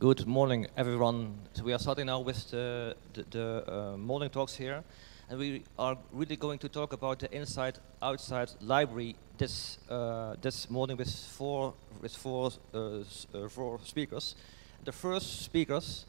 Good morning, everyone. So we are starting now with the, the, the uh, morning talks here, and we are really going to talk about the inside-outside library this uh, this morning with four with four uh, uh, four speakers. The first speakers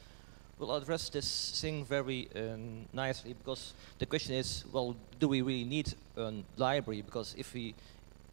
will address this thing very um, nicely because the question is, well, do we really need a library? Because if we,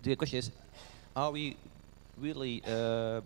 the question is, are we really uh,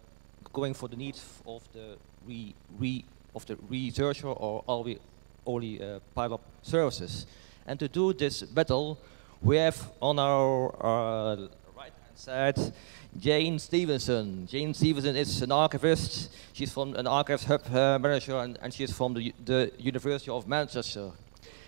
going for the needs of the re, re of the researcher, or are we only uh, pile up services? And to do this battle, we have on our uh, right hand side Jane Stevenson. Jane Stevenson is an archivist. She's from an archives hub uh, manager, and, and she's from the, the University of Manchester.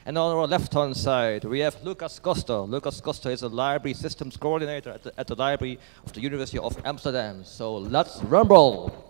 And on our left-hand side, we have Lukas Koster. Lukas Koster is a library systems coordinator at the, at the Library of the University of Amsterdam. So let's rumble.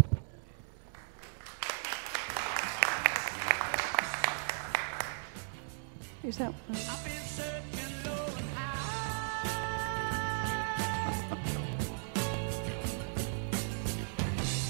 Who's that?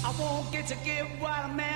I won't get to get what I'm after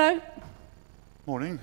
Hello. Morning.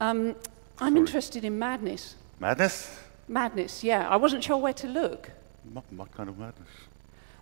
Um, I'm interested in madness. Madness? Madness, yeah. I wasn't sure where to look. What, what kind of madness?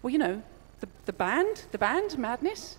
Well, you know, the, the band, the band, Madness.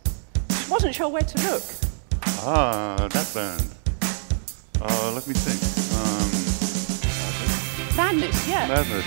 Wasn't sure where to look. Ah, that band. Uh, let me think. Um, Madness, yeah. madness.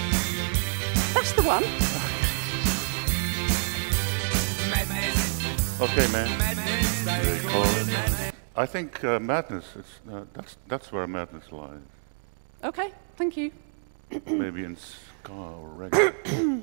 That's the one. Okay, man. They call it madness. I think uh, madness. It's, uh, that's that's where madness lies. Okay, thank you. Maybe in ska or reggae.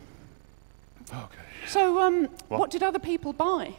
okay. So, um, What? what did other people buy?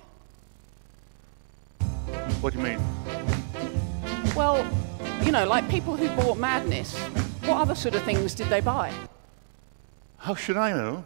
What do you mean? Well, you know, like people who bought Madness, what other sort of things did they buy? How should I know?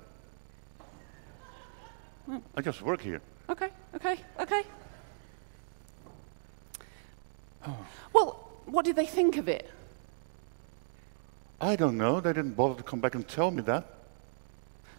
I just work here. Okay, okay, okay. Well, what did they think of it? I don't know. They didn't bother to come back and tell me that.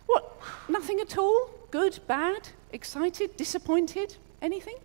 What? Nothing at all? Good, bad, excited, disappointed? Anything?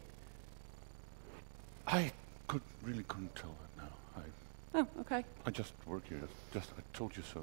I could really couldn't tell that now. I, Oh, okay. I just work here. Just I told you so.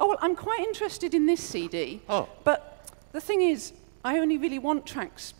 Oh, well, I'm quite interested in this CD. Oh. But the thing is, I only really want tracks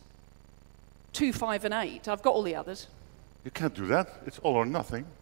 two, five, and eight. I've got all the others. You can't do that. It's all or nothing.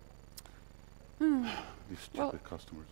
These stupid Well- customers.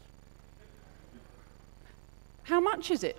How much is it?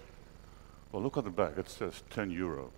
Well, look at the back. It says 10 euro.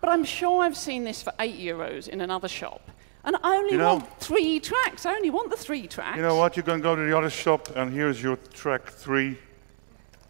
But I'm sure I've seen this for eight euros in another shop. And I only You know- want three tracks. I only want the three tracks. You know what? You can go to the other shop, and here's your track three.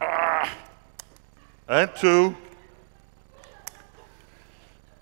Ah. And two.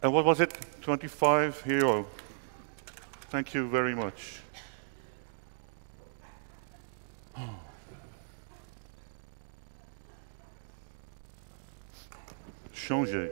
And what was it? 25 euro. Thank you very much. Changer.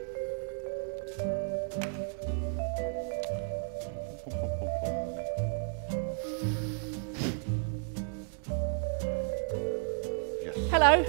Yes. Hello.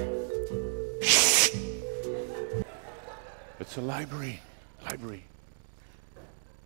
It's a library. Library.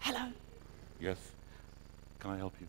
Hello. Yes. Can I help you?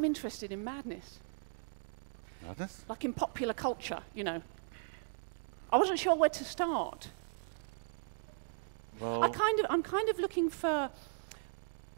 I'm interested in madness, Madness? like in popular culture, you know. I wasn't sure where to start. Well, I kind of, I'm kind of looking for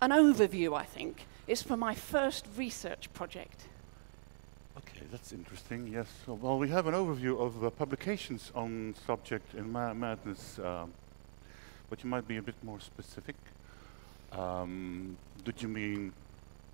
an overview, I think. It's for my first research project. okay, that's interesting. Yes. So, well, we have an overview of uh, publications on subject in ma- madness, um, but you might be a bit more specific. Um, did you mean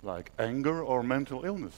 like anger or mental illness?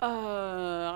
Uh,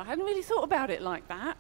I hadn't really thought about it like that.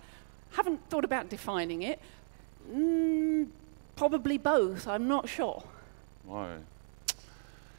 Haven't thought about defining it. Mm, probably both. I'm not sure. Why?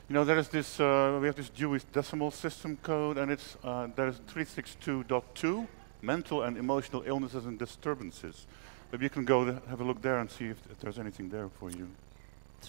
You know, there is this, uh, we have this Dewey decimal system code, and it's, uh, there is 362.2, mental and emotional illnesses and disturbances. Maybe you can go have a look there and see if, if there's anything there for you.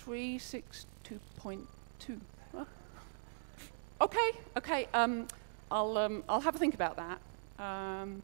362.2. Okay, okay. Um, I'll, um, I'll have a think about that. Um,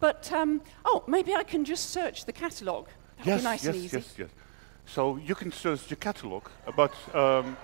but, um, oh, maybe I can just search the catalogue. That yes, be nice yes, and easy. yes, yes. So you can search the catalog, uh, but um,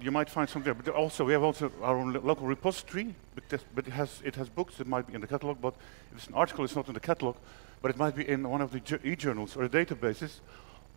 you might find something. But also, we have also our own lo- local repository, but, but it has it has books. It might be in the catalog, but if it's an article, it's not in the catalog, but it might be in one of the e-journals or the databases,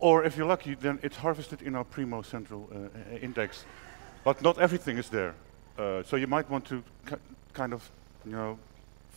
or if you're lucky, then it's harvested in our Primo Central uh, uh, index. But not everything is there, uh, so you might want to ki- kind of, you know,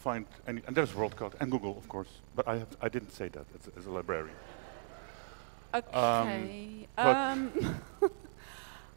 find any. And there's WorldCat and Google, of course. But I have, I didn't say that as, a- as a librarian. Okay. Um,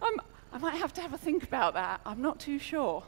I'm, I might have to have a think about that. I'm not too sure.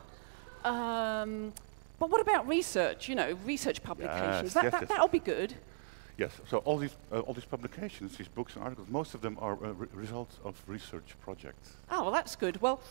Um, but what about research? You know, research publications. Yes, that, yes, that, yes. That'll be good. Yes. So all these uh, all these publications, these books and articles, most of them are uh, re- results of research projects. Oh, well, that's good. Well,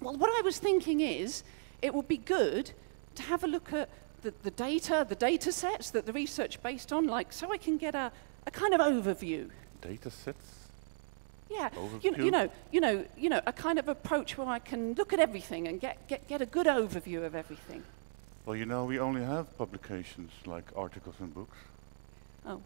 well, what I was thinking is it would be good to have a look at the, the data, the data sets that the research based on, like, so I can get a, a kind of overview. Data sets. Yeah, you, you know, you know, you know, a kind of approach where I can look at everything and get, get, get a good overview of everything. Well, you know, we only have publications like articles and books. Oh.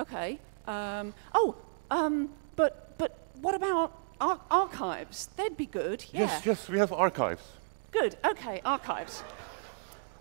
Okay. Um, oh, um, but but what about ar- archives? They'd be good. Yeah. Yes, yes, we have archives. Good. Okay, archives.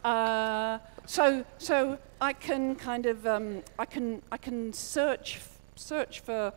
Uh, so so I can kind of um, I can I can search f- search for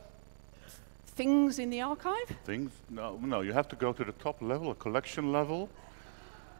things in the archive. Things. No, no, you have to go to the top level, a collection level,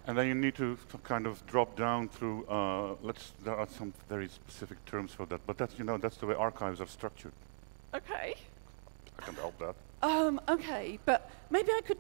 and then you need to kind of drop down through. Uh, let's. There are some very specific terms for that, but that's you know that's the way archives are structured. Okay. I can help that. Um, okay, but maybe I could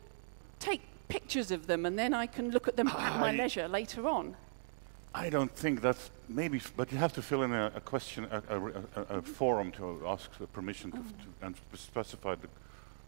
take pictures of them and then I can look at them at my leisure later on. I don't think that's maybe, f- but you have to fill in a, a question, a, a, a- form to ask the permission to, to, and specify the,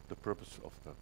the purpose of that.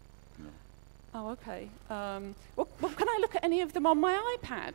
Oh, okay. Um, well, well, can I look at any of them on my iPad?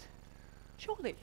Surely.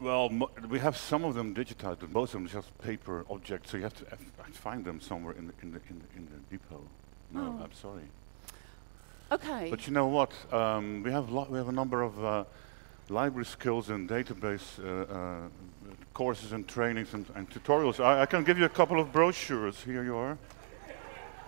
Well, we have some of them digitized, but most of them are just paper objects. So you have to f- find them somewhere in the in the in the, in the depot. No, Oh. I'm sorry. Okay. But you know what? Um, we have we have a number of uh, library skills and database uh, uh, courses and trainings and, and tutorials. I, I can give you a couple of brochures. Here you are,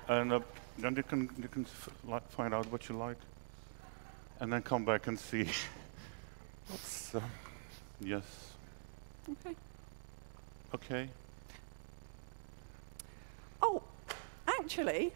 and uh, then you can you can f- li- find out what you like, and then come back and see. What's uh, yes? okay. Okay. Oh, actually,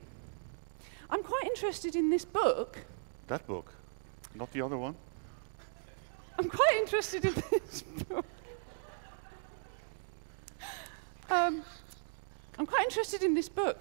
I'm quite interested in this book. That book, not the other one. I'm quite interested in this book. Um, I'm quite interested in this book,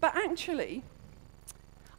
but actually,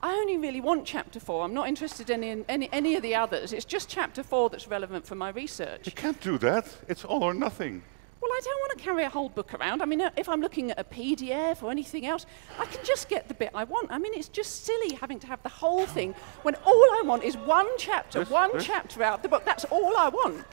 I only really want chapter four. I'm not interested in any, any, any of the others. It's just chapter four that's relevant for my research. You can't do that. It's all or nothing. Well, I don't want to carry a whole book around. I mean, uh, if I'm looking at a PDF or anything else, I can just get the bit I want. I mean, it's just silly having to have the whole thing when all I want is one chapter, Yes, one yes. chapter out of the book. That's all I want.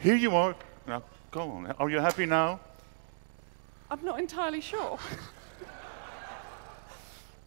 Here you are. Now go on. Are you happy now? I'm not entirely sure.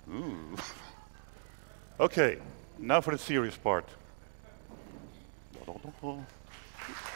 Ooh. okay, now for the serious part.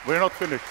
We're not finished.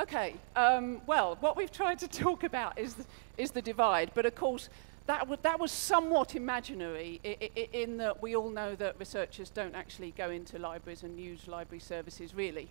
Okay, um, well, what we've tried to talk about is the, is the divide, but of course, that, that was somewhat imaginary i- i- i- in that we all know that researchers don't actually go into libraries and use library services, really.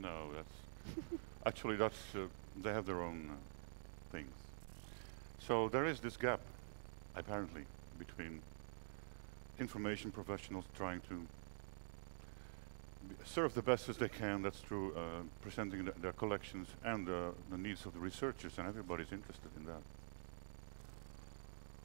No, that's actually that's uh, they have their own uh, things. So there is this gap, apparently, between information professionals trying to serve the best as they can. That's through uh, presenting the, their collections and uh, the needs of the researchers, and everybody's interested in that.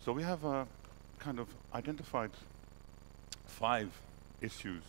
So we have uh, kind of identified five issues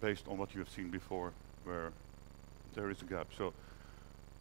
based on what you have seen before, where there is a gap. So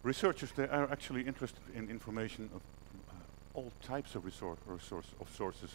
researchers they are actually interested in information of uh, all types of resource, resource of sources,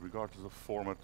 regardless of format,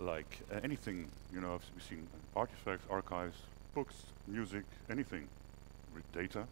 like uh, anything. You know, I've seen artifacts, archives, books, music, anything, with data.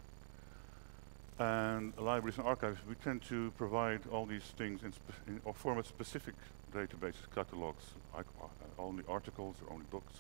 And libraries and archives, we tend to provide all these things in, in or format-specific databases, catalogs, like uh, only articles or only books.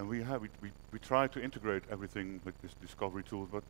And we have we, we, we try to integrate everything with this discovery tool, but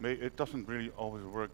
may, it doesn't really always work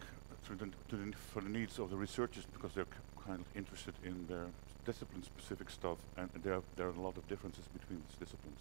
the, the, for the needs of the researchers because they're kind of interested in their discipline-specific stuff, and there are, there are a lot of differences between these disciplines.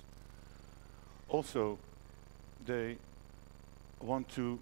Also, they want to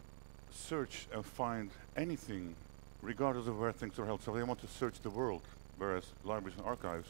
search and find anything, regardless of where things are held. So they want to search the world, whereas libraries and archives,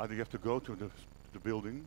either you have to go to the, the building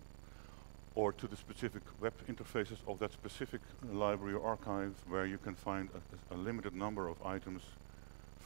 or to the specific web interfaces of that specific library or archive where you can find a, a limited number of items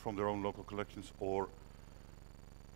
from their own local collections or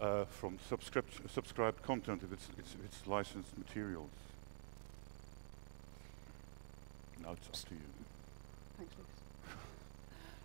uh, from subscribed content if it's, it's, it's licensed materials. Now it's up to you. Thanks, Lukas.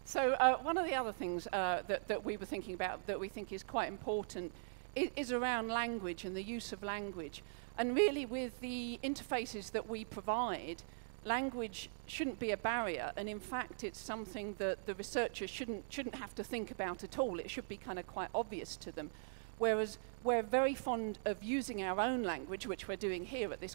So uh, one of the other things uh, that, that we were thinking about that we think is quite important is, is around language and the use of language. And really with the interfaces that we provide, language shouldn't be a barrier. And in fact, it's something that the researchers shouldn't, shouldn't have to think about at all. It should be kind of quite obvious to them. Whereas we're very fond of using our own language, which we're doing here at this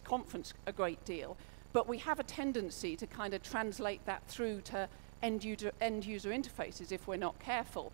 conference a great deal, but we have a tendency to kind of translate that through to end user, end user interfaces if we're not careful.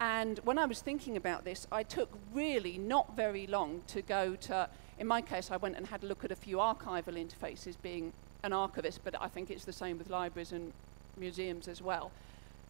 And when I was thinking about this, I took really not very long to go to, in my case, I went and had a look at a few archival interfaces, being an archivist, but I think it's the same with libraries and museums as well.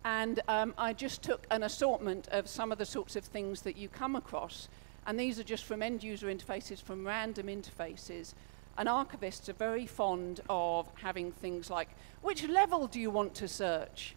And um, I just took an assortment of some of the sorts of things that you come across. And these are just from end user interfaces, from random interfaces. And archivists are very fond of having things like which level do you want to search?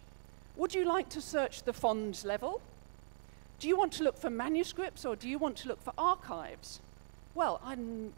Would you like to search the fonds level? Do you want to look for manuscripts or do you want to look for archives? Well, I'm,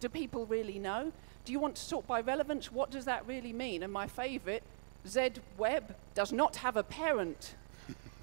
do people really know? Do you want to sort by relevance? What does that really mean? And my favorite, Z Web does not have a parent.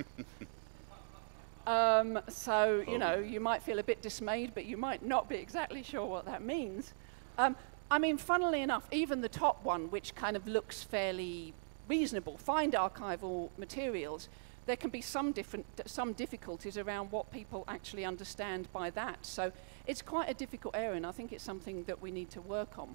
um, so, you Oh. know, you might feel a bit dismayed, but you might not be exactly sure what that means. Um, I mean, funnily enough, even the top one, which kind of looks fairly reasonable, find archival materials, there can be some different, some difficulties around what people actually understand by that. So it's quite a difficult area, and I think it's something that we need to work on.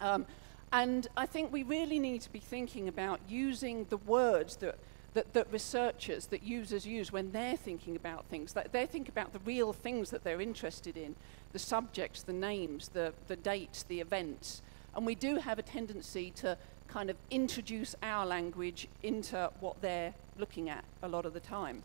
Um, and I think we really need to be thinking about using the words that, that, that researchers, that users use when they're thinking about things. That they think about the real things that they're interested in, the subjects, the names, the, the dates, the events. And we do have a tendency to kind of introduce our language into what they're looking at a lot of the time.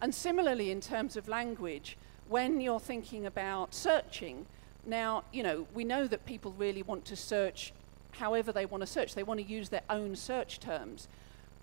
And similarly, in terms of language, when you're thinking about searching, now, you know, we know that people really want to search however they want to search. They want to use their own search terms.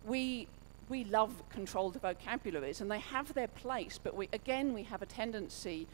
We, we love controlled vocabularies, and they have their place, but we, again, we have a tendency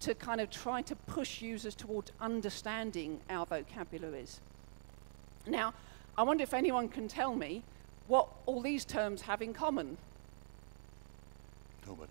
to kind of try to push users towards understanding our vocabularies. Now, I wonder if anyone can tell me what all these terms have in common. Nobody.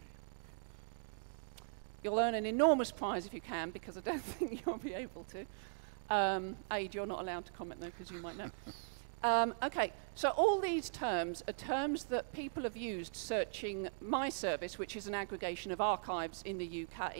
You'll earn an enormous prize if you can, because I don't think you'll be able to. Um, Aid, you're not allowed to comment though, because you might know. um, okay, so all these terms are terms that people have used searching my service, which is an aggregation of archives in the UK.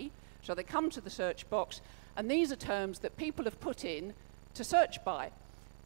So they come to the search box, and these are terms that people have put in to search by.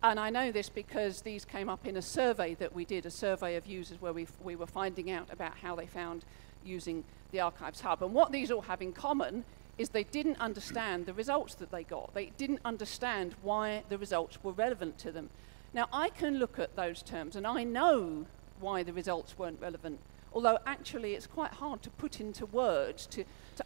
And I know this because these came up in a survey that we did, a survey of users where we, we were finding out about how they found using the Archives Hub. And what these all have in common is they didn't understand the results that they got. They didn't understand why the results were relevant to them. Now, I can look at those terms and I know why the results weren't relevant, although actually it's quite hard to put into words to, to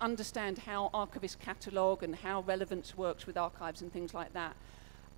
understand how archivists catalogue and how relevance works with archives and things like that.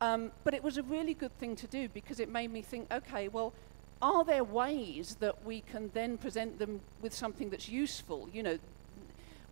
Um, but it was a really good thing to do because it made me think, okay, well, are there ways that we can then present them with something that's useful? You know,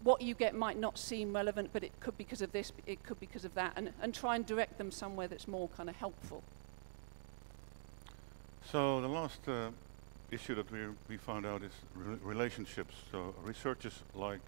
what you get might not seem relevant, but it could because of this, it could because of that, and, and try and direct them somewhere that's more kind of helpful. So the last uh, issue that we, we found out is re relationships. So researchers like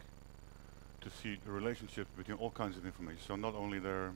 to see the relationship between all kinds of information. So not only their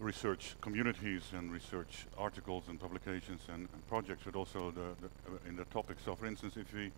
research communities and research articles and publications and, and projects, but also the, the uh, in the topics. So for instance, if we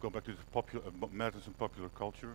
go back to the popular uh, matters in popular culture,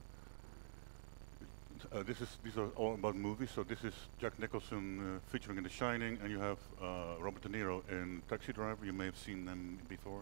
uh, this is these are all about movies. So this is Jack Nicholson uh, featuring in The Shining, and you have uh, Robert De Niro in Taxi Driver. You may have seen them before.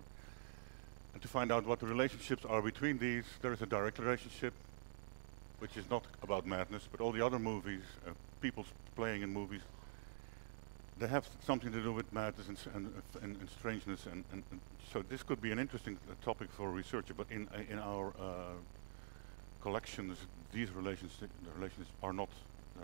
And to find out what the relationships are between these, there is a direct relationship, which is not about madness, but all the other movies, uh, people playing in movies, they have something to do with madness and, and, and, and strangeness, and, so this could be an interesting uh, topic for a researcher. But in uh, in our collections, these relations, the relations are not uh,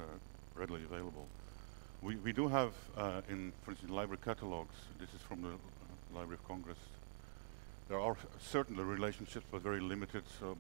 readily available. We, we do have uh, in, for instance, library catalogs, this is from the Library of Congress, there are certainly relationships, but very limited. So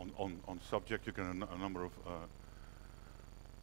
on, on, on subject, you get a, a number of uh,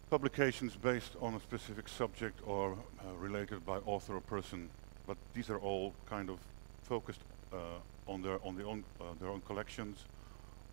publications based on a specific subject or uh, related by author or person, but these are all kind of focused uh, on their on their own uh, their own collections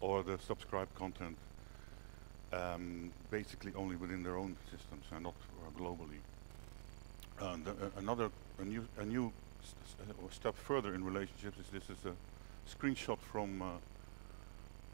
or the subscribed content um, basically only within their own systems and not uh, globally. And uh, another, a new, a new st step further in relationships is this is a screenshot from uh,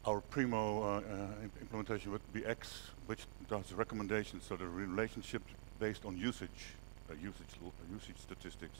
our Primo uh, uh, imp implementation with BX, which does recommendations, so the relationship based on usage, uh, usage, usage statistics.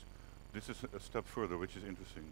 This is a, step further, which is interesting.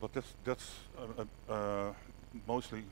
But that's, that's mostly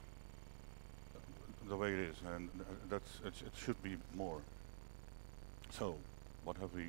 the way it is, and that's it should be more. So, what have we?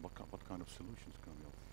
What what kind of solutions can we offer?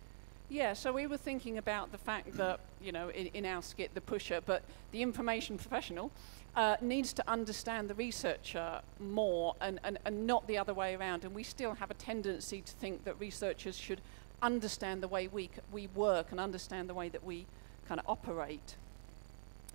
Yeah, so we were thinking about the fact that you know in, in our skit the pusher, but the information professional uh, needs to understand the researcher more and, and, and not the other way around. And we still have a tendency to think that researchers should understand the way we, we work and understand the way that we kind of operate.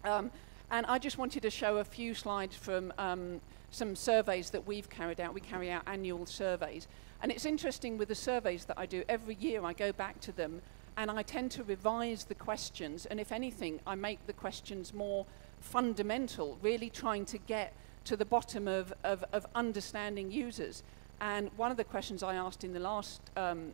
Um, and I just wanted to show a few slides from um, some surveys that we've carried out. We carry out annual surveys. And it's interesting with the surveys that I do, every year I go back to them and I tend to revise the questions. And if anything, I make the questions more fundamental, really trying to get to the bottom of, of, of understanding users. And one of the questions I asked in the last um,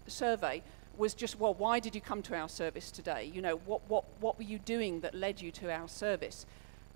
survey was just, well, why did you come to our service today? You know, what, what, what were you doing that led you to our service?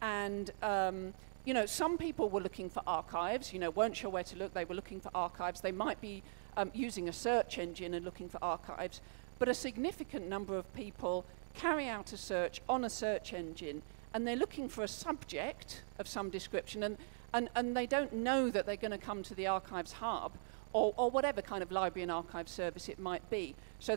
And um, you know, some people were looking for archives, you know, weren't sure where to look, they were looking for archives. They might be um, using a search engine and looking for archives, but a significant number of people carry out a search on a search engine and they're looking for a subject of some description and, and, and they don't know that they're going to come to the archives hub or, or whatever kind of library and archive service it might be. So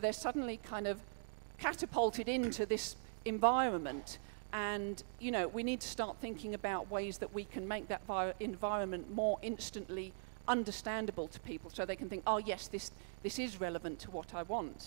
they're suddenly kind of catapulted into this environment and you know, we need to start thinking about ways that we can make that environment more instantly understandable to people so they can think, oh yes, this, this is relevant to what I want.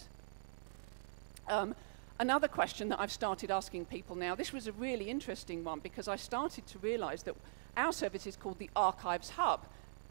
Um, another question that I've started asking people now, this was a really interesting one because I started to realize that our service is called the Archives Hub.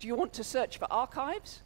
Do you want to search for archives?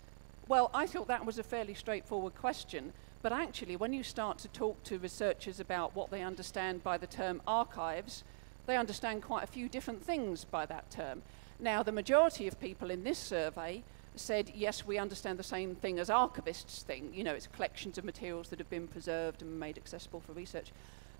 Well, I thought that was a fairly straightforward question. But actually, when you start to talk to researchers about what they understand by the term archives, they understand quite a few different things by that term. Now, the majority of people in this survey said, yes, we understand the same thing as archivists think. You know, it's collections of materials that have been preserved and made accessible for research.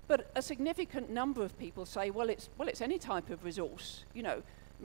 But a significant number of people say, well, it's, well, it's any type of resource. You know,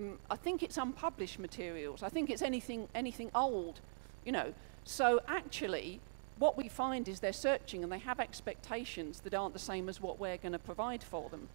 mm, I think it's unpublished materials. I think it's anything, anything old. You know, so actually, what we find is they're searching and they have expectations that aren't the same as what we're going to provide for them.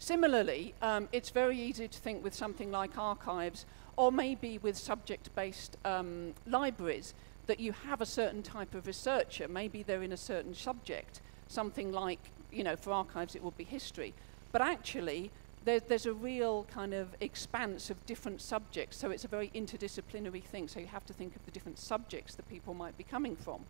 Similarly, um, it's very easy to think with something like archives or maybe with subject-based um, libraries that you have a certain type of researcher, maybe they're in a certain subject, something like, you know, for archives it would be history. But actually, there, there's a real kind of expanse of different subjects. So it's a very interdisciplinary thing. So you have to think of the different subjects that people might be coming from.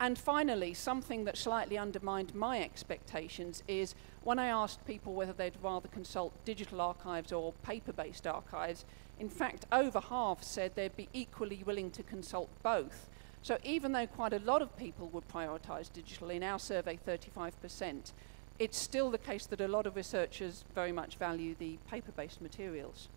And finally, something that slightly undermined my expectations is when I asked people whether they'd rather consult digital archives or paper based archives, in fact, over half said they'd be equally willing to consult both. So even though quite a lot of people would prioritise digital, in our survey 35%, it's still the case that a lot of researchers very much value the paper-based materials.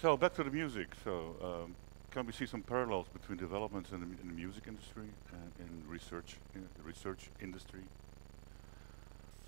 So back to the music. So um, can we see some parallels between developments in the, in the music industry and in research in the research industry?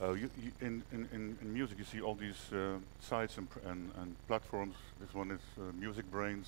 Uh, you, you in, in, in, music, you see all these uh, sites and, and, and platforms. This one is uh, MusicBrainz.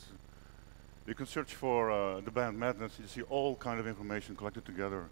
You can search for the band Madness. You see all kind of information collected together.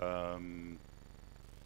Um,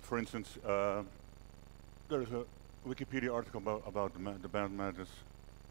for instance, there is a Wikipedia article about, about the, the band Madness.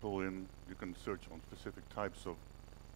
Pull in. You can search on specific types of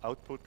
output.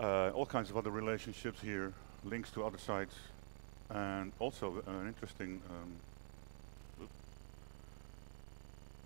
Uh, all kinds of other relationships here, links to other sites, and also an interesting um,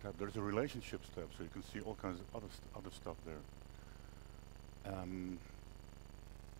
tab. There's a relationships tab, so you can see all kinds of other st- other stuff there. Um,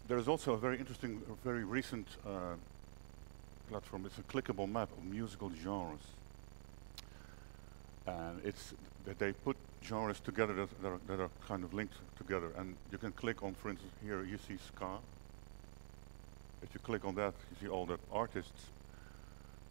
there is also a very interesting, very recent uh, platform. It's a clickable map of musical genres, and it's that they put genres together that, that, are, that are kind of linked together. And you can click on, for instance, here you see ska. If you click on that, you see all the artists,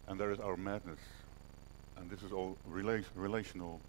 and there is our madness, and this is all rela- relational,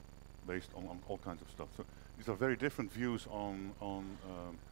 based on, on all kinds of stuff. So these are very different views on on um,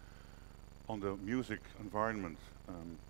on the music environment. Um,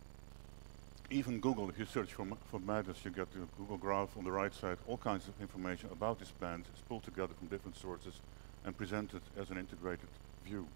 even Google, if you search for, for madness, you get the Google graph on the right side, all kinds of information about this band. It's pulled together from different sources and presented as an integrated view.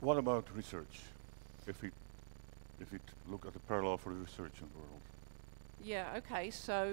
What about research? If we, if we look at the parallel for the research in the world. Yeah, okay, so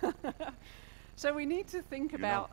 So, so we need to think You know- about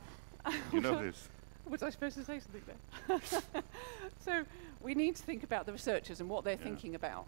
you know this. Was I supposed to say something there? so we need to think about the researchers and what they're Yeah. thinking about.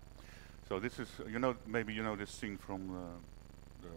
So this is, uh, you know, maybe you know this scene from uh, the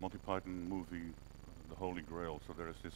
Monty Python movie, uh, The Holy Grail. So there is this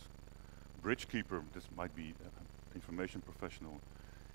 bridge keeper. This might be uh, information professional.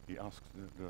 He asks the, the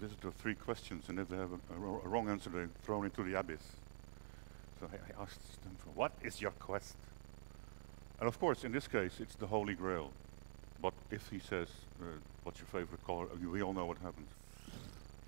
visitor three questions, and if they have a, a wrong answer, they're thrown into the abyss. So he, he asks them, for, "What is your quest?" And of course, in this case, it's the Holy Grail. But if he says, uh, "What's your favorite color?" uh, we all know what happens.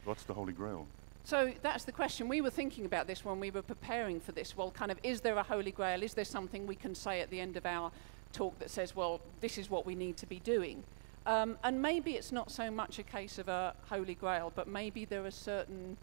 What's the Holy Grail? So that's the question. We were thinking about this when we were preparing for this. Well, kind of, is there a holy grail? Is there something we can say at the end of our talk that says, well, this is what we need to be doing? Um, and maybe it's not so much a case of a holy grail, but maybe there are certain.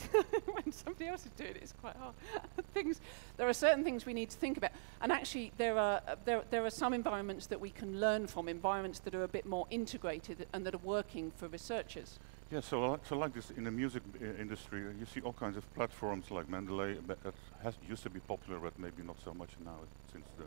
when somebody else is doing it, it's quite hard. things, there are certain things we need to think about. And actually, there are, uh, there, there are some environments that we can learn from, environments that are a bit more integrated and that are working for researchers. Yeah, so, li- so like this in the music uh, industry, uh, you see all kinds of platforms like Mendeley uh, that has used to be popular, but maybe not so much now since the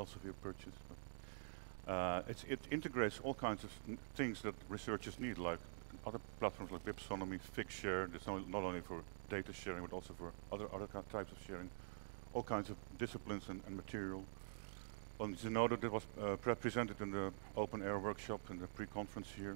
Elsevier purchase. Uh, it's, it integrates all kinds of things that researchers need, like other platforms like BibSonomy, Figshare. That's not, not only for data sharing, but also for other other types of sharing. All kinds of disciplines and, and material. On Zenodo, that was uh, pre- presented in the OpenAIRE workshop in the pre-conference here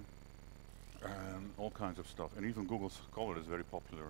and all kinds of stuff. And even Google Scholar is very popular.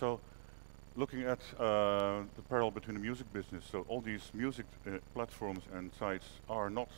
So looking at uh, the parallel between the music business, so all these music uh, platforms and sites are not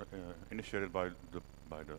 uh, initiated by the by the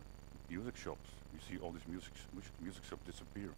music shops. You see all these music music, music shops disappear.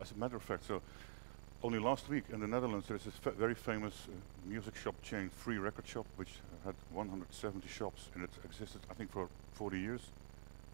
As a matter of fact, so only last week in the Netherlands there's this fa- very famous uh, music shop chain, Free Record Shop, which had 170 shops and it existed I think for 40 years.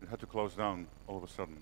It had to close down all of a sudden.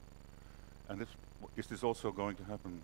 And this, is this also going to happen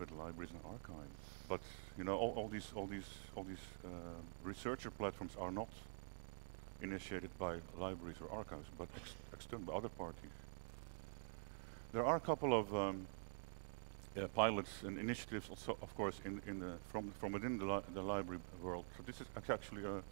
with libraries and archives? But you know, all, all these, all these, all these uh, researcher platforms are not initiated by libraries or archives, but ex- external by other parties. There are a couple of um, uh, pilots and initiatives, also, of course, in, in the, from, from within the, li- the library world. So this is actually uh,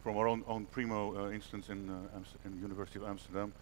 from our own, own Primo uh, instance in, uh, in University of Amsterdam.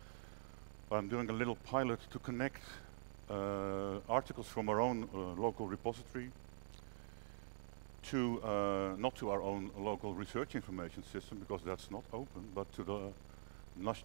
I'm doing a little pilot to connect uh, articles from our own uh, local repository to uh, not to our own local research information system because that's not open, but to the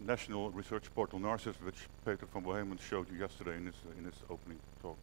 national research portal NARCIS, which Peter van Bohemen showed you yesterday in his in his opening talk,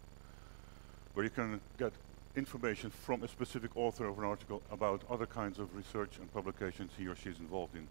where you can get information from a specific author of an article about other kinds of research and publications he or she is involved in.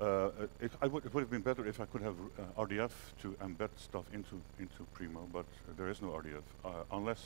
Uh, uh, it, would, it would have been better if I could have uh, RDF to embed stuff into into Primo, but uh, there is no RDF uh, unless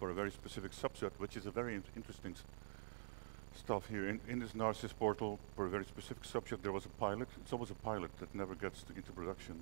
for a very specific subset, which is a very in- interesting stuff here. In, in this NARCIS portal, for a very specific subject, there was a pilot. It's always a pilot that never gets to, into production,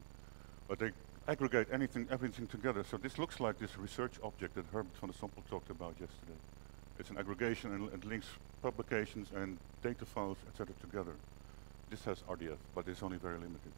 but they aggregate anything, everything together. So this looks like this research object that Herbert Van de Sompel talked about yesterday. It's an aggregation and it links publications and data files, etc., together. This has RDF, but it's only very limited.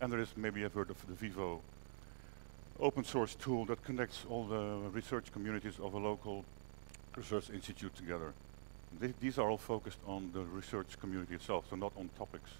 And there is maybe you've heard of the Vivo open source tool that connects all the research communities of a local research institute together. Th- these are all focused on the research community itself, so not on topics.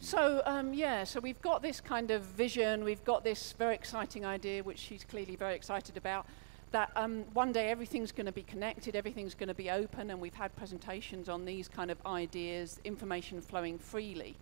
To. So um, yeah, so we've got this kind of vision, we've got this very exciting idea, which she's clearly very excited about, that um, one day everything's going to be connected, everything's going to be open, and we've had presentations on these kind of ideas, information flowing freely.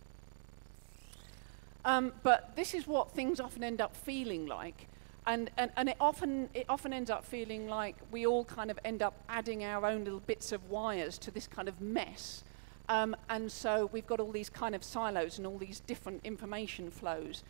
Um, but this is what things often end up feeling like. And, and, and it, often, it often ends up feeling like we all kind of end up adding our own little bits of wires to this kind of mess. Um, and so we've got all these kind of silos and all these different information flows.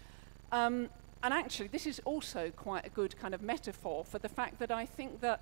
Um, and actually, this is also quite a good kind of metaphor for the fact that I think that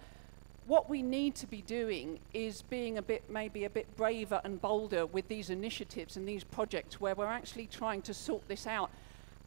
what we need to be doing is being a bit, maybe a bit braver and bolder with these initiatives and these projects where we're actually trying to sort this out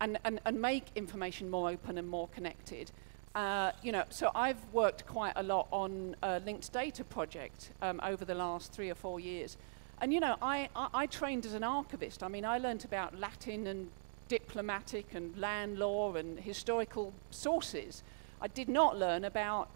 and, and, and make information more open and more connected. Uh, you know, so I've worked quite a lot on a linked data project um, over the last three or four years. And you know, I, I, I trained as an archivist. I mean, I learnt about Latin and diplomatic and land law and historical sources. I did not learn about,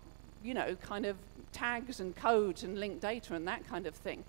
you know, kind of tags and codes and linked data and that kind of thing.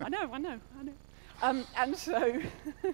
I know, I know, I know. Um, and so,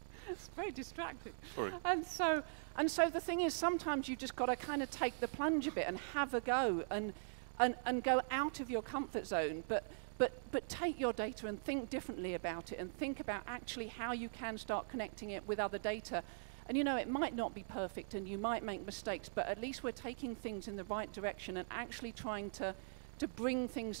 it's very distracting. Sorry. And so, and so the thing is, sometimes you've just got to kind of take the plunge a bit and have a go and, and, and go out of your comfort zone, but, but, but take your data and think differently about it and think about actually how you can start connecting it with other data. And you know, it might not be perfect and you might make mistakes, but at least we're taking things in the right direction and actually trying to, to bring things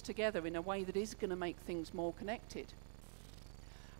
together in a way that is going to make things more connected.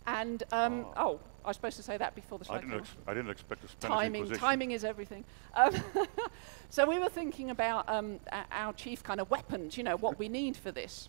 And, um, Ah. oh, I was supposed to say that before the I didn't, I didn't expect a Spanish timing timing is everything um, so we were thinking about um, our chief kind of weapons you know what we need for this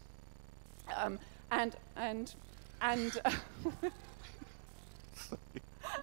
um, and and and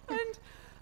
and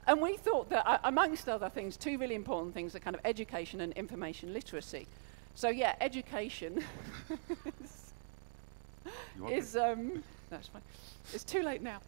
and we thought that uh, amongst other things two really important things are kind of education and information literacy so yeah education is um, that's fine. It's too late now.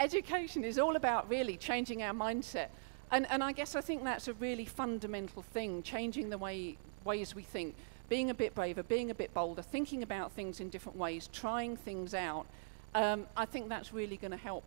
Education is all about really changing our mindset, and and I guess I think that's a really fundamental thing, changing the way ways we think, being a bit braver, being a bit bolder, thinking about things in different ways, trying things out. Um, I think that's really going to help.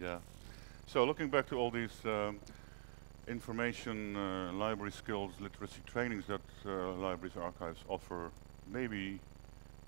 Yeah. So looking back to all these um, information uh, library skills, literacy trainings that uh, libraries and archives offer, maybe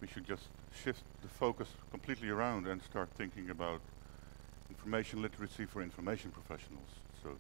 we should just shift the focus completely around and start thinking about information literacy for information professionals. So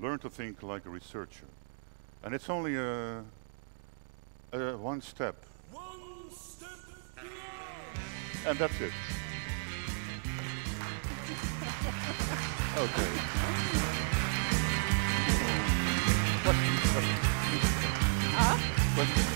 learn to think like a researcher. And it's only a, a one step. And that's it. Okay. Questions, questions. Huh? Questions.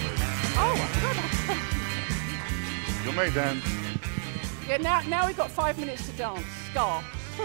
Oh, I forgot that. You may dance. yeah. Now, now we've got five minutes to dance. Scar.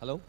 Hello.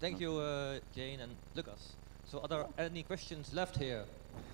Thank you, uh, Jane and Lukas. So, are there any questions left here?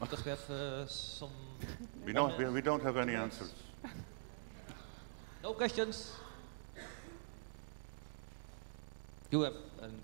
Because we have uh, some. We don't, we, we don't have any answers. No questions. You have.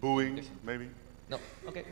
Booing, question? maybe? No. Okay.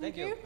Thank, you. you. That's